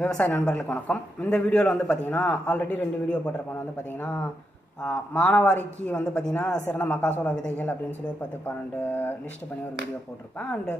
விவசாய நண்பர்களுக்கு வணக்கம். இந்த வீடியோவில் வந்து பார்த்தீங்கன்னா ஆல்ரெடி ரெண்டு வீடியோ போட்டிருப்போம் வந்து பார்த்தீங்கன்னா மானவாரிக்கு வந்து பார்த்தீங்கன்னா சிறந்த மக்காசோள விதைகள் அப்படின்னு சொல்லி ஒரு பத்து பன்னெண்டு லிஸ்ட் பண்ணி ஒரு வீடியோ போட்டிருப்பேன். அண்டு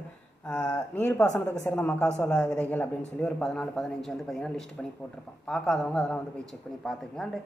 நீர் பாசனத்துக்கு சிறந்த மக்காசோள விதைகள் அப்படின்னு சொல்லி ஒரு பதினாலு பதினஞ்சு வந்து பார்த்தீங்கன்னா லிஸ்ட் பண்ணி போட்டிருப்பேன் பார்க்காதவங்க அதெல்லாம் வந்து போய் செக் பண்ணி பார்த்துக்கங்க அண்டு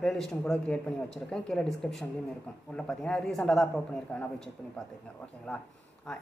ப்ளேலிஸ்ட்டும் கூட க்ரியேட் பண்ணி வச்சுருக்கேன். கீழே டிஸ்கிரிப்ஷன்லேயும் இருக்கும். உள்ள பார்த்தீங்கன்னா ரீசெண்டாக தான் அப்லோட் பண்ணியிருக்கேன். வேணால் போய் செக் பண்ணி பார்த்துக்கங்க ஓகேங்களா?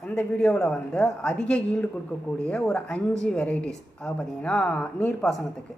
இந்த வீடியோவில் வந்து அதிக ஈல்டு கொடுக்கக்கூடிய ஒரு அஞ்சு வெரைட்டிஸ் அதாவது பார்த்தீங்கன்னா நீர்ப்பாசனத்துக்கு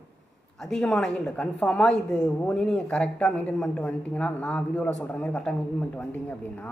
அதிகமான ஈல்டு. கன்ஃபார்மாக இது ஊனி நீங்கள் கரெக்டாக மெயின்டைன் பண்ணிட்டு வந்துட்டிங்கன்னா நான் வீடியோவில் சொல்கிற மாதிரி கரெக்டாக மெயின்டைன் பண்ணிட்டு வந்தீங்க அப்படின்னா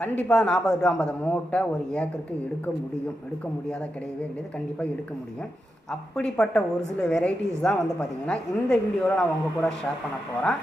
கண்டிப்பாக நாற்பது டு ஐம்பது மூட்டை ஒரு ஏக்கருக்கு எடுக்க முடியும். எடுக்க முடியாத கிடையவே கிடையாது. கண்டிப்பாக எடுக்க முடியும். அப்படிப்பட்ட ஒரு சில வெரைட்டிஸ் தான் வந்து பார்த்திங்கன்னா இந்த வீடியோவில் நான் உங்கள் கூட ஷேர் பண்ண போகிறேன்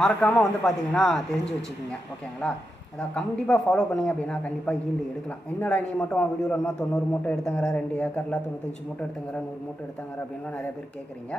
மறக்காமல் வந்து பார்த்தீங்கன்னா தெரிஞ்சு வச்சுக்கிங்க. ஓகேங்களா அதான் கண்டிப்பாக ஃபாலோ பண்ணிங்க அப்படின்னா கண்டிப்பாக ஈல்டு எடுக்கலாம். என்னடா நீ மட்டும் வீடியோவில் என்னமோ தொண்ணூறு மூட்டை எடுத்தங்கிற ரெண்டு ஏக்கரில் தொண்ணூத்தஞ்சு மூட்டை எடுத்தங்கிற நூறு மூட்டை எடுத்தங்கிற அப்படின்லாம் நிறைய பேர் கேட்குறீங்க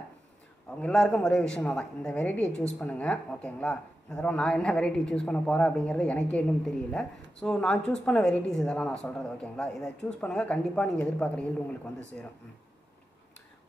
அவங்க எல்லாருக்கும் ஒரே விஷயமா தான். இந்த வெரைட்டியை சூஸ் பண்ணுங்கள் ஓகேங்களா இந்த தடவை நான் என்ன வெரைட்டி சூஸ் பண்ண போகிறேன் அப்படிங்கிறது எனக்கே இன்னும் தெரியல. ஸோ நான் சூஸ் பண்ண வெரைட்டிஸ் இதெல்லாம் நான் சொல்கிறது ஓகேங்களா இதை சூஸ் பண்ணுங்கள் கண்டிப்பாக நீங்கள் எதிர்பார்க்குற ஈல்டு உங்களுக்கு வந்து சேரும்.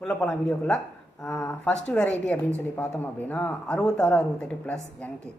உள்ளே உள்ள போகலாம் வீடியோக்குள்ளே. ஃபஸ்ட்டு வெரைட்டி அப்படின்னு சொல்லி பார்த்தோம் அப்படின்னா அறுபத்தாறு அறுபத்தெட்டு ப்ளஸ் என்கே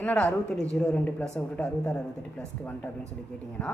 என்னடா அறுபத்தெட்டு ஜீரோ ரெண்டு ப்ளஸ்ஸை விட்டுட்டு அறுபத்தாறு அறுபத்தெட்டு ப்ளஸ்க்கு வந்துட்டு அப்படின்னு சொல்லி கேட்டிங்கன்னா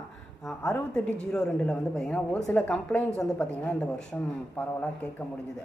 அறுபத்தெட்டு ஜீரோ ரெண்டில் வந்து பார்த்திங்கன்னா ஒரு சில கம்ப்ளைண்ட்ஸ் வந்து பார்த்திங்கன்னா இந்த வருஷம் பரவலாக கேட்க முடிஞ்சுது.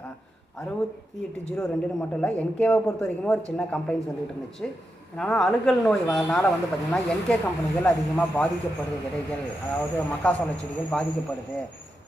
அறுபத்தி எட்டு ஜீரோ ரெண்டுன்னு மட்டும் இல்லை என்கேவை பொறுத்த வரைக்கும் ஒரு சின்ன கம்ப்ளைண்ட்ஸ் வந்துகிட்டு இருந்துச்சு. என்னன்னா அழுகல் நோய் வரனால வந்து பார்த்திங்கன்னா என்கே கம்பெனிகள் அதிகமாக பாதிக்கப்படுது விதைகள் அதாவது மக்காசோள செடிகள் பாதிக்கப்படுது.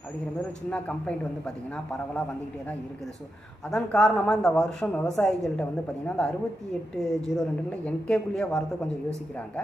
அப்படிங்கிற மாதிரி ஒரு சின்ன கம்ப்ளைண்ட் வந்து பார்த்திங்கன்னா பரவலாக வந்துக்கிட்டே தான் இருக்குது. ஸோ அதன் காரணமாக இந்த வருஷம் விவசாயிகள்கிட்ட வந்து பார்த்திங்கன்னா அந்த அறுபத்தி எட்டு ஜீரோ ரெண்டுல என்கேக்குள்ளேயே வரது கொஞ்சம் யோசிக்கிறாங்க.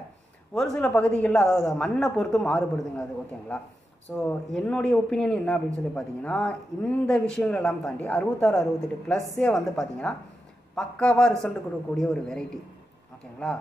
ஒரு சில பகுதிகளில் அதாவது மண்ணை பொறுத்து மாறுபடுதுங்க அது ஓகேங்களா ஸோ என்னுடைய ஒப்பீனியன் என்ன அப்படின்னு சொல்லி பார்த்தீங்கன்னா இந்த விஷயங்கள் எல்லாம் தாண்டி அறுபத்தாறு அறுபத்தெட்டு ப்ளஸ்ஸே வந்து பார்த்தீங்கன்னா பக்காவாக ரிசல்ட் கொடுக்கக்கூடிய ஒரு வெரைட்டி ஓகேங்களா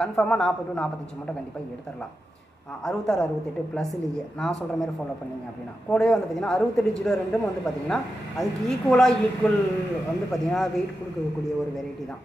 கன்ஃபார்மாக நாற்பது டு நாற்பத்தஞ்சு மட்டும் கண்டிப்பாக எடுத்துடலாம். அறுபத்தாறு அறுபத்தெட்டு ப்ளஸ்லேயே நான் சொல்கிற மாதிரி ஃபாலோ பண்ணிங்க அப்படின்னா. கூடவே வந்து பார்த்தீங்கன்னா அறுபத்தெட்டு ஜீரோ ரெண்டும் வந்து பார்த்திங்கன்னா அதுக்கு ஈக்குவலாக ஈக்குவல் வந்து பார்த்திங்கன்னா வெயிட் கொடுக்கக்கூடிய ஒரு வெரைட்டி தான்.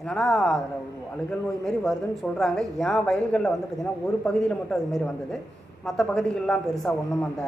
என்னன்னா அதில் ஒரு அழுகல் நோய் மாரி வருதுன்னு சொல்கிறாங்க என் வயல்களில் வந்து பார்த்திங்கன்னா ஒரு பகுதியில் மட்டும் அது மாரி வந்தது. மற்ற பகுதிகளெலாம் பெருசாக ஒன்றும் அந்த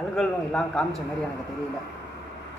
அழுகல் நோயெல்லாம் காமிச்ச மாதிரி எனக்கு தெரியல.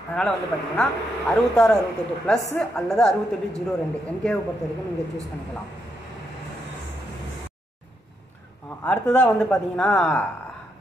அதனால் வந்து பார்த்தீங்கன்னா அறுபத்தாறு அறுபத்தெட்டு ப்ளஸ் அல்லது அறுபத்தெட்டு ஜீரோ ரெண்டு என்கேவை பொறுத்த வரைக்கும் நீங்கள் சூஸ் பண்ணிக்கலாம். அடுத்ததாக வந்து பார்த்தீங்கன்னா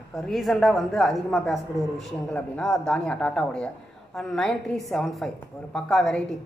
இப்போ ரீசெண்டாக வந்து அதிகமாக பேசக்கூடிய ஒரு விஷயங்கள் அப்படின்னா தானியா டாட்டாவுடைய நைன் த்ரீ செவன் ஃபைவ் ஒரு பக்கா வெரைட்டி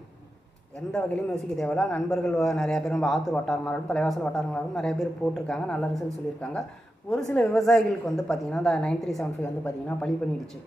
எந்த வகையிலும் யோசிக்க தேவையில்ல. நண்பர்கள் நிறைய பேர் நம்ம ஆத்தூர் வட்டாரமாகவும் தலைவாசல் வட்டாரமாகவும் நிறைய பேர் போட்டிருக்காங்க நல்ல ரிசல்ட் சொல்லியிருக்காங்க. ஒரு சில விவசாயிகளுக்கு வந்து பார்த்திங்கன்னா இந்த நைன் த்ரீ செவன் ஃபைவ் வந்து பார்த்திங்கன்னா பழி பண்ணிடுச்சு.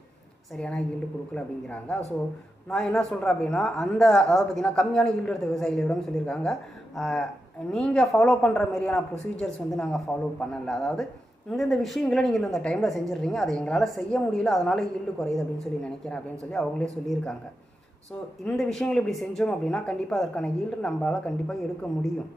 சரியான ஈல்டு கொடுக்கல அப்படிங்கிறாங்க. ஸோ நான் என்ன சொல்கிறேன் அப்படின்னா அந்த அதாவது பார்த்திங்கன்னா கம்மியான ஈல்டு எடுத்த விவசாயிகளிடம் சொல்லியிருக்காங்க. நீங்கள் ஃபாலோ பண்ணுற மாதிரியான ப்ரொசீஜர்ஸ் வந்து நாங்கள் ஃபாலோ பண்ணல. அதாவது இந்தந்த விஷயங்களை நீங்கள் இந்த டைமில் செஞ்சிடுறீங்க. அதை எங்களால் செய்ய முடியல. அதனால் ஈல்டு குறையுது அப்படின்னு சொல்லி நினைக்கிறேன் அப்படின்னு சொல்லி அவங்களே சொல்லியிருக்காங்க. ஸோ இந்த விஷயங்கள் இப்படி செஞ்சோம் அப்படின்னா கண்டிப்பாக அதற்கான ஈல்டு நம்மளால் கண்டிப்பாக எடுக்க முடியும்.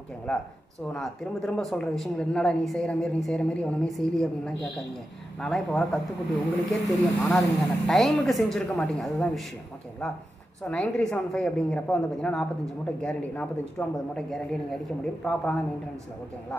ஓகேங்களா? ஸோ நான் திரும்ப திரும்ப சொல்கிற விஷயங்கள் என்னடா நீ செய்கிற மாரி நீ செய்கிற மாரி எவனுமே செய்யலி அப்படின்லாம் கேட்காதீங்க. நான்லாம் இப்போ வர கற்றுக்குட்டி உங்களுக்கே தெரியும். ஆனால் நீங்கள் அந்த டைமுக்கு செஞ்சுருக்க மாட்டீங்க. அதுதான் விஷயம். ஓகேங்களா? So nine three seven five அப்படிங்கிறப்ப வந்து பார்த்தீங்கன்னா நாற்பத்தஞ்சு மூட்டை கேரண்டி நாற்பத்தஞ்சு டு ஐம்பது மூட்டை கேரண்டி நீங்கள் அடிக்க முடியும். ப்ராப்பரான மெயின்டெனன்ஸில் ஓகேங்களா?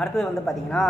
அடுத்தது வந்து பார்த்தீங்கன்னா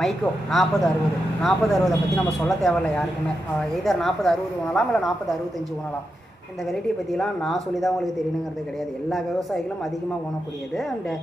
மைக்கோ நாற்பது அறுபது. நாற்பது அறுபதை பற்றி நம்ம சொல்ல தேவையில்ல யாருக்குமே. எதர் நாற்பது அறுபது உணலாம் இல்லை நாற்பது அறுபத்தஞ்சு உணலாம் இந்த வெரைட்டியை பற்றிலாம் நான் சொல்லி தான் உங்களுக்கு தெரியணுங்கிறது கிடையாது. எல்லா விவசாயிகளும் அதிகமாக உணக்கூடியது அண்டு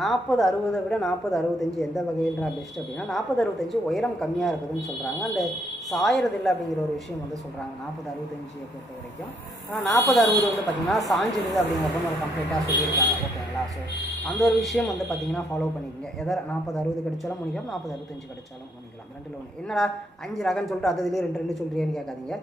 நாற்பது அறுபதை விட நாற்பது அறுபத்தஞ்சு எந்த வகையில்ரா பெஸ்ட் அப்படின்னா நாற்பது அறுபத்தஞ்சு உயரம் கம்மியாக இருக்குதுன்னு சொல்கிறாங்க அந்த சாயறது இல்லை அப்படிங்கிற ஒரு விஷயம் வந்து சொல்கிறாங்க நாற்பது அறுபத்தஞ்சு பொறுத்த வரைக்கும். ஆனால் நாற்பது அறுபது வந்து பார்த்திங்கன்னா சாஞ்சிடுது அப்படிங்கிறத ஒரு கம்ப்ளீட்டாக சொல்லியிருக்காங்க. ஓகேங்களா ஸோ அந்த ஒரு விஷயம் வந்து பார்த்தீங்கன்னா ஃபாலோ பண்ணிக்கங்க. எதாவது நாற்பது அறுபது கிடைச்சாலும் முடிக்கலாம். நாற்பது அறுபத்தஞ்சு கிடைச்சாலும் பண்ணிக்கலாம் ரெண்டில் ஒன்று என்னடா? அஞ்சு ரகன்னு சொல்லிட்டு அதுலேயே ரெண்டு ரெண்டு சொல்கிறேன்னு கேட்காதீங்க.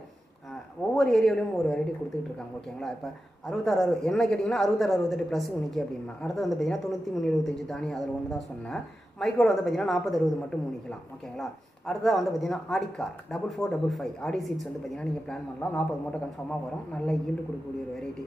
ஒவ்வொரு ஏரியாவிலையும் ஒரு வெரைட்டி கொடுத்துட்டு இருக்காங்க ஓகேங்களா இப்போ அறுபத்தாறு அறுபது என்ன கேட்டிங்கன்னா அறுபத்தாறு அறுபத்தெட்டு ப்ளஸ் உனிக்கு அப்படின்னா. அடுத்து வந்து பார்த்தீங்கன்னா தொண்ணூற்றி மூணு எழுபத்தஞ்சு தானி அதில் ஒன்று தான் சொன்னேன். மைக்கோவில் வந்து பார்த்தீங்கன்னா நாற்பது அறுபது மட்டும் முனிக்கலாம் ஓகேங்களா அடுத்ததாக வந்து பார்த்தீங்கன்னா car double four double five Audi seats வந்து பார்த்தீங்கன்னா நீங்கள் பிளான் பண்ணலாம். நாற்பது மூட்டை கன்ஃபார்மாக வரும். நல்ல ஈல்டு கொடுக்கக்கூடிய ஒரு வெரைட்டி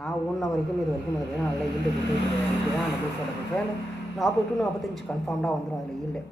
நான் ஊன்ன வரைக்கும் இது வரைக்கும் பார்த்தீங்கன்னா நல்ல ஈல்டு கொடுக்கக்கூடிய வெரைட்டி தான் டபுள் ஃபோர் டபுள் ஃபைவ் நாற்பது டு நாற்பத்தஞ்சு கன்ஃபார்ம்டாக வந்துடும் அதில் ஈல்டு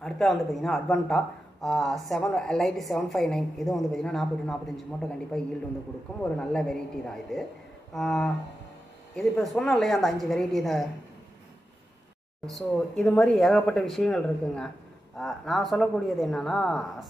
அடுத்தது வந்து பார்த்தீங்கன்னா Advanta seven LID seven five nine இதுவும் வந்து பார்த்தீங்கன்னா நாற்பது நாற்பத்தஞ்சு மூட்டை கண்டிப்பாக ஈல்டு வந்து கொடுக்கும். ஒரு நல்ல வெரைட்டி தான் இது. இது இப்போ சொன்னோம் இல்லையா அந்த அஞ்சு வெரைட்டி தான் ஸோ இது மாதிரி ஏகப்பட்ட விஷயங்கள் இருக்குங்க. நான் சொல்லக்கூடியது என்னென்னா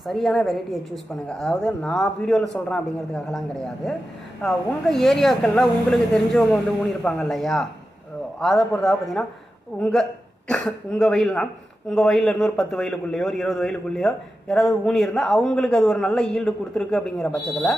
சரியான வெரைட்டியை சூஸ் பண்ணுங்கள் அதாவது நான் வீடியோவில் சொல்கிறேன் அப்படிங்கிறதுக்காகலாம் கிடையாது. உங்கள் ஏரியாக்களில் உங்களுக்கு தெரிஞ்சவங்க வந்து ஊனியிருப்பாங்க இல்லையா? அதை பொறுத்தாக பார்த்தீங்கன்னா உங்கள் உங்கள் வயல்னா உங்கள் வயல்லேருந்து ஒரு பத்து வயலுக்குள்ளேயோ ஒரு இருபது வயலுக்குள்ளேயோ யாராவது ஊனி இருந்தால் அவங்களுக்கு அது ஒரு நல்ல ஈல்டு கொடுத்துருக்கு அப்படிங்கிற பட்சத்தில்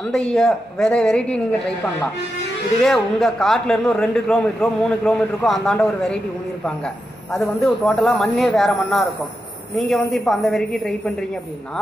அந்த வெதை வெரைட்டியை நீங்கள் ட்ரை பண்ணலாம். இதுவே உங்கள் காட்டிலேருந்து ஒரு ரெண்டு கிலோமீட்டரோ மூணு கிலோமீட்டருக்கோ அந்தாண்ட ஒரு வெரைட்டி ஊனியிருப்பாங்க அது வந்து டோட்டலாக மண்ணே வேறு மண்ணாக இருக்கும். நீங்கள் வந்து இப்போ அந்த வெரைட்டி ட்ரை பண்ணுறீங்க அப்படின்னா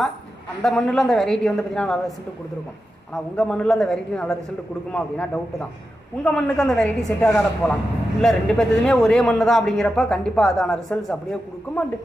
அந்த மண்ணில் அந்த வெரைட்டி வந்து பார்த்தீங்கன்னா நல்ல ரிசல்ட் கொடுத்துருக்கும். ஆனால் உங்கள் மண்ணில் அந்த வெரைட்டி நல்ல ரிசல்ட் கொடுக்குமா அப்படின்னா டவுட்டு தான். உங்கள் மண்ணுக்கு அந்த வெரைட்டி செட் ஆகாத போகலாம் இல்லை ரெண்டு பேர்த்ததுமே ஒரே மண்ணு தான் அப்படிங்கிறப்ப கண்டிப்பாக அதான ரிசல்ட்ஸ் அப்படியே கொடுக்கும். அண்டு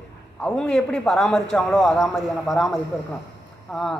அவங்க எப்படி பராமரித்தாங்களோ அதா மாதிரியான பராமரிப்பு இருக்கணும்.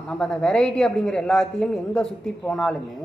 நம்ம அந்த வெரைட்டி அப்படிங்கிற எல்லாத்தையும் எங்கே சுற்றி போனாலுமே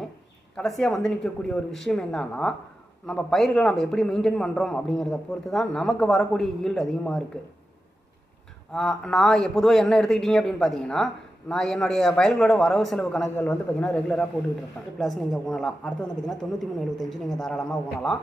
கடைசியாக வந்து நிற்கக்கூடிய ஒரு விஷயம் என்னன்னா நம்ம பயிர்களை நம்ம எப்படி மெயின்டைன் பண்ணுறோம் அப்படிங்கிறத பொறுத்து தான் நமக்கு வரக்கூடிய ஈல்டு அதிகமாக இருக்குது நான் பொதுவாக என்ன எடுத்துக்கிட்டீங்க அப்படின்னு பார்த்தீங்கன்னா நான் என்னுடைய பயல்களோட வரவு செலவு கணக்குகள் வந்து பார்த்தீங்கன்னா ரெகுலராக போட்டுக்கிட்டு இருப்பேன். ப்ளஸ் நீங்கள் ஊனலாம். அடுத்து வந்து பார்த்தீங்கன்னா தொண்ணூற்றி மூணு எழுபத்தஞ்சு நீங்கள் தாராளமாக ஊனலாம்.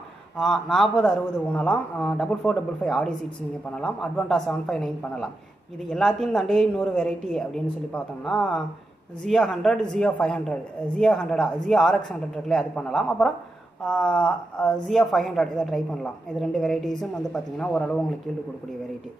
நாற்பது அறுபது ஊனலாம். டபுள் ஃபோர் டபுள் ஃபைவ் ஆடி சீட்ஸ் நீங்கள் பண்ணலாம். அட்வான்டா செவன் ஃபைவ் நைன் பண்ணலாம். இது எல்லாத்தையும் தாண்டி இன்னொரு வெரைட்டி அப்படின்னு சொல்லி பார்த்தோம்னா ஜியா ஹண்ட்ரட் ஜியோ ஃபைவ் ஹண்ட்ரட் ஜியா ஹண்ட்ரடா ஜியா ஆர்எக்ஸ் ஹண்ட்ரட் இருக்குல்ல அது பண்ணலாம். அப்புறம் ஜியா ஃபைவ் ஹண்ட்ரட் இதை ட்ரை பண்ணலாம். இது ரெண்டு வெரைட்டிஸும் வந்து பார்த்தீங்கன்னா ஓரளவு உங்களுக்கு கீழ்டு கொடுக்கக்கூடிய வெரைட்டி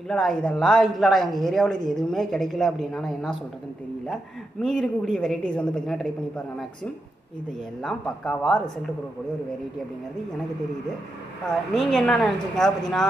இல்லைடா இதெல்லாம் இல்லைடா எங்கள் ஏரியாவில் இது எதுவுமே கிடைக்கல அப்படின்னா நான் என்ன சொல்கிறதுன்னு தெரியல. மீதி இருக்கக்கூடிய வெரைட்டிஸ் வந்து பார்த்திங்கன்னா ட்ரை பண்ணி பாருங்கள் மேக்ஸிமம் இது எல்லாம் பக்காவாக ரிசல்ட் கொடுக்கக்கூடிய ஒரு வெரைட்டி அப்படிங்கிறது எனக்கு தெரியுது. நீங்கள் என்ன நினச்சிங்க அதாவது பார்த்தீங்கன்னா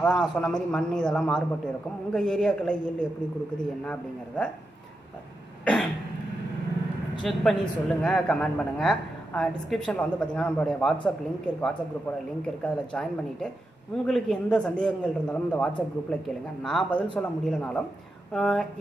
அதான் நான் சொன்ன மாதிரி மண் இதெல்லாம் மாறுபட்டு இருக்கும். உங்கள் ஏரியாக்களை இயல் எப்படி கொடுக்குது என்ன அப்படிங்கிறத செக் பண்ணி சொல்லுங்கள் கமெண்ட் பண்ணுங்கள் டிஸ்கிரிப்ஷனில் வந்து பார்த்தீங்கன்னா நம்மளுடைய வாட்ஸ்அப் லிங்க் இருக்குது வாட்ஸ்அப் குரூப்போட லிங்க் இருக்குது அதில் ஜாயின் பண்ணிவிட்டு உங்களுக்கு எந்த சந்தேகங்கள் இருந்தாலும் இந்த வாட்ஸ்அப் குரூப்பில் கேளுங்க. நான் பதில் சொல்ல முடியலனாலும்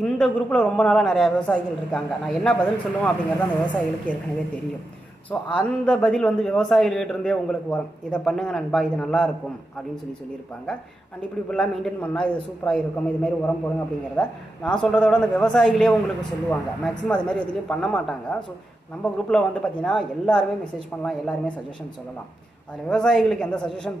இந்த குரூப்பில் ரொம்ப நாளாக நிறையா விவசாயிகள் இருக்காங்க. நான் என்ன பதில் சொல்லுவோம் அப்படிங்கிறது அந்த விவசாயிகளுக்கு ஏற்கனவே தெரியும். ஸோ அந்த பதில் வந்து விவசாயிகள்கிட்டருந்தே உங்களுக்கு வரும். இதை பண்ணுங்க நண்பா இது நல்லா இருக்கும் அப்படின்னு சொல்லி சொல்லியிருப்பாங்க. அண்ட் இப்படி இப்படிலாம் மெயின்டைன் பண்ணால் இது சூப்பராக இருக்கும். இதுமாரி உரம் போடுங்க அப்படிங்கிறத நான் சொல்கிறத விட அந்த விவசாயிகளே உங்களுக்கு சொல்லுவாங்க. மேக்ஸிமம் அதுமாரி எதுலேயும் பண்ண மாட்டாங்க. ஸோ நம்ம குரூப்பில் வந்து பார்த்தீங்கன்னா எல்லாருமே மெசேஜ் பண்ணலாம் எல்லாருமே சஜஷன் சொல்லலாம். அதில் விவசாயிகளுக்கு எந்த சஜஷன்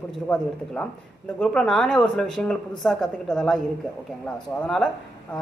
பிடிச்சிருக்கோ அதை எடுத்துக்கலாம். இந்த குரூப்பில் நானே ஒரு சில விஷயங்கள் புதுசாக கற்றுக்கிட்டதெல்லாம் இருக்குது ஓகேங்களா ஸோ அதனால்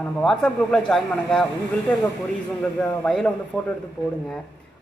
நம்ம வாட்ஸ்அப் குரூப்பில் ஜாயின் பண்ணுங்கள் உங்கள்கிட்ட இருக்க கொரிஸ் உங்களுக்கு வயலை வந்து ஃபோட்டோ எடுத்து போடுங்க.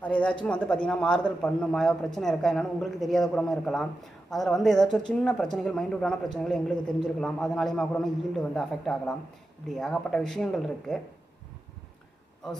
அதில் ஏதாச்சும் வந்து பார்த்தீங்கன்னா மாறுதல் பண்ணுமா? பிரச்சனை இருக்கா? என்னென்னு உங்களுக்கு தெரியாத கூடமா இருக்கலாம். அதில் வந்து ஏதாச்சும் ஒரு சின்ன பிரச்சனைகள் மைண்ட் பிரச்சனைகள் எங்களுக்கு தெரிஞ்சிருக்கலாம். அதனாலேயுமா கூடமே ஈல்டு வந்து அஃபெக்ட் ஆகலாம். இப்படி ஏகப்பட்ட விஷயங்கள் இருக்குது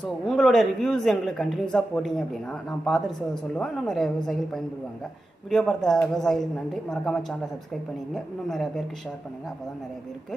ஸோ உங்களோட ரிவ்யூஸ் எங்களுக்கு கண்டினியூஸாக போட்டிங்க அப்படின்னா நான் பார்த்துட்டு சொல்லுவேன். இன்னும் நிறைய விவசாயிகள் பயன்படுவாங்க. வீடியோ பார்த்த விவசாயிகளுக்கு நன்றி. மறக்காமல் சேனலை சப்ஸ்கிரைப் பண்ணிங்க இன்னும் நிறைய பேருக்கு ஷேர் பண்ணுங்கள் அப்போ தான் நிறைய பேருக்கு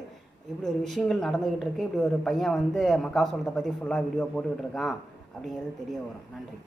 இப்படி ஒரு விஷயங்கள் நடந்துக்கிட்டு இருக்கு. இப்படி ஒரு பையன் வந்து மக்காசோளத்தை பற்றி ஃபுல்லாக வீடியோ போட்டுக்கிட்டு இருக்கான் அப்படிங்கிறது தெரிய வரும். நன்றி.